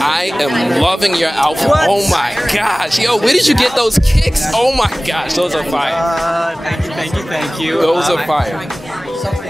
I am loving your outfit. Oh my gosh, yo, where did you get those kicks? Oh my gosh, those are fire. Uh, thank you, thank you, thank you. Those Um, are fire.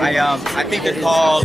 I um I think they're called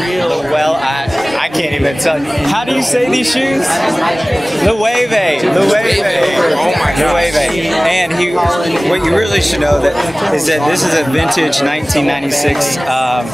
real well I I can't even tell you. How do you say these shoes? Loewe. Loewe. Oh my. Loewe. And he what you really should know that is that this is a vintage 1996 um,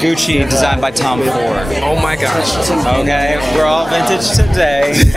Gucci designed by Tom Ford. Oh my gosh. Okay, we're all vintage today,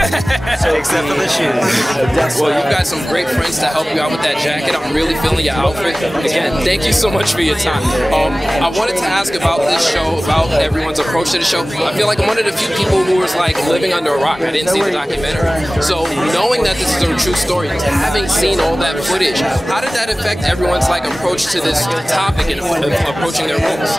except for the shoes. Well, you've got some great friends to help you out with that jacket. I'm really feeling your outfit. Again, thank you so much for your time. Um, I wanted to ask about this show, about everyone's approach to the show. I feel like I'm one of the few people who was like living under a rock. I didn't see the documentary. So knowing that this is a true story, having seen all that footage, how did that affect everyone's like approach to this topic and uh, approaching their roles?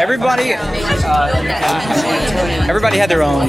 Everybody, everybody had their own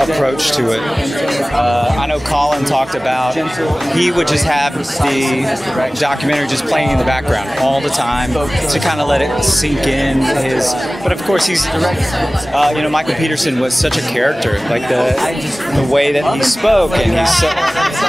approach to it. Uh, I know Colin talked about he would just have the documentary just playing in the background all the time to kind of let it sink in. His, but of course he's, uh, you know, Michael Peterson was such a character, like the the way that he spoke, and he's so,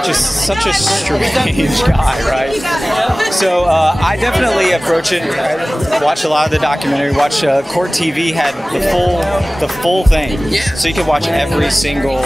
just such a strange guy, right? So uh, I definitely approach it. I watch a lot of the documentary. Watch uh, Court TV had the full the full thing, so you could watch every single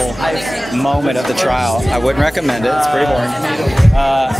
moment of the trial. I wouldn't recommend it. It's pretty boring. Uh,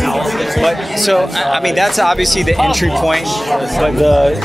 but so I I mean that's obviously the entry point, but the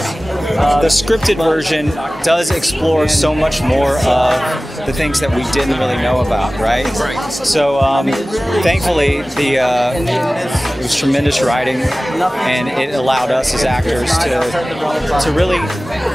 the scripted version does explore so much more of the things that we didn't really know about, right? So um, thankfully, the uh, it was tremendous writing, and it allowed us as actors to to really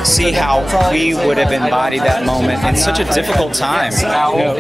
see how we would have embodied that moment in such a difficult time. You know,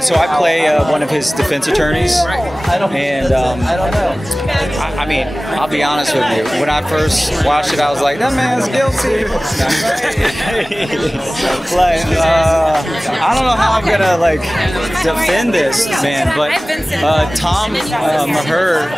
so I play uh, one of his defense attorneys, and um, I, I mean, I'll be honest with you. When I first watched it, I was like, "That guilty." like, uh, I don't know how I'm gonna like defend this man, but uh, Tom uh, Maher,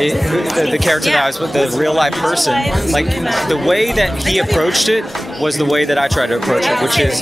it- the, the character that I was with, the real life person, like the way that he approached it was the way that I tried to approach it, which is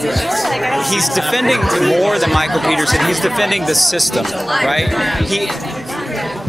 he's defending more than Michael Peterson. He's defending the system, right? He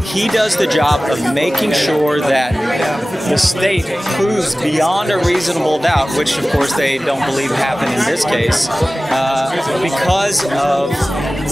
he does the job of making sure that the state proves beyond a reasonable doubt, which of course they don't believe happened in this case, uh, because of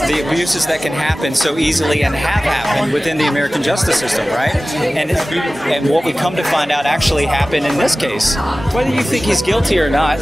the abuses that can happen so easily and have happened within the American justice system, right? And and what we come to find out actually happened in this case. Whether you think he's guilty or not,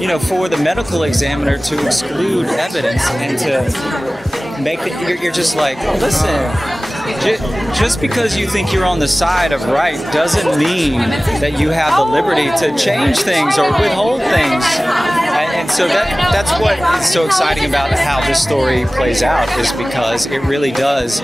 you know, for the medical examiner to exclude evidence and to make it, you're, you're just like, listen. Ju- Just because you think you're on the side of right doesn't mean that you have the liberty to change things or withhold things. And, and so that that's what is so exciting about how this story plays out is because it really does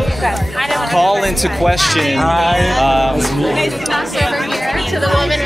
call into question um,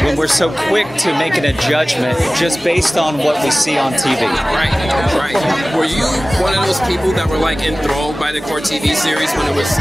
when we're so quick to making a judgment just based on what we see on TV. Right, right. Were you one of those people that were like enthralled by the Court TV series when it was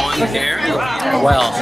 on air? Well,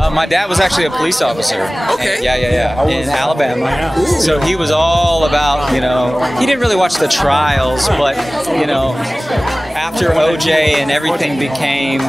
uh, my dad was actually a police officer. Okay. Yeah, yeah, yeah. In Alabama. So he was all about, you know, he didn't really watch the trials, but, you know, after OJ and everything became,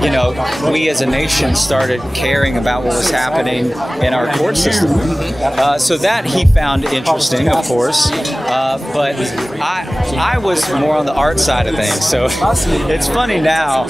you know, we as a nation started caring about what was happening in our court system. Uh, so that he found interesting, of course. Uh, but I, I was more on the art side of things. So it's funny now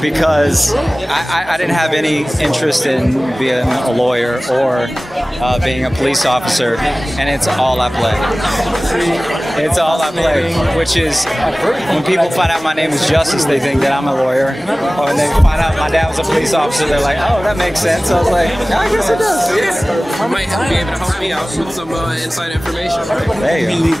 because I, I, didn't have any interest in being a lawyer or uh, being a police officer, and it's all I play. It's all I play, which is when people find out my name is Justice, they think that I'm a lawyer. Or they find out my dad was a police officer, they're like, oh, that makes sense. I was like, yeah, I guess it does. Yeah. You might be able to help me out with some uh, inside information. There you go.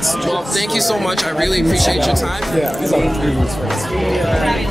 Well, thank you so much. I really appreciate your time.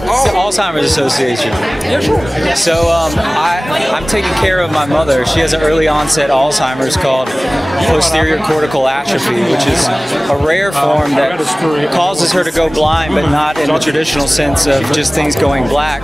It's the Alzheimer's Association. Yeah, sure. So um, I, I'm taking care of my mother. She has an early onset Alzheimer's called posterior cortical atrophy, which is a rare form that causes her to go blind, but not in the traditional sense of just things going black.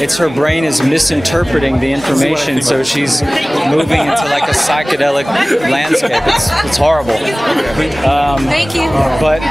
It's her brain is misinterpreting the information, so she's moving into like a psychedelic landscape. It's, it's horrible. Um, Thank you. But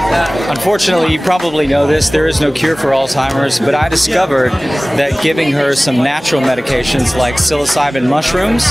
unfortunately, you probably know this. There is no cure for Alzheimer's, but I discovered that giving her some natural medications like psilocybin mushrooms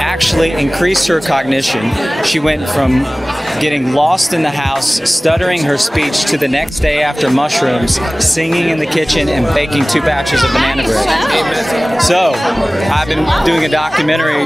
actually increased her cognition. She went from getting lost in the house, stuttering her speech, to the next day after mushrooms, singing in the kitchen and baking two batches of banana bread. So, I've been doing a documentary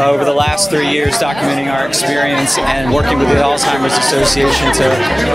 over the last three years documenting our experience and working with the Alzheimer's Association to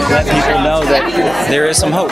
let people know that there is some hope.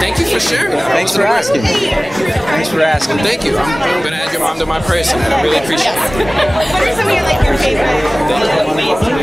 Thank you for sharing that. Thanks for asking. Thanks for asking. Thank you. I'm going to add your mom to my prayers tonight. I really appreciate it. What are some of your, like, your favorite?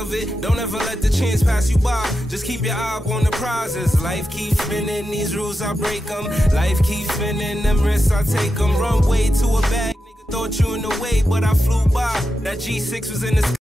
Of it. Don't ever let the chance pass you by. Just keep your eye on the prizes. Life keeps spinning, these rules I break them. Life keeps spinning, them risks I take them. Run way to a bag, nigga thought you in the way, but I flew by. That G6 was in the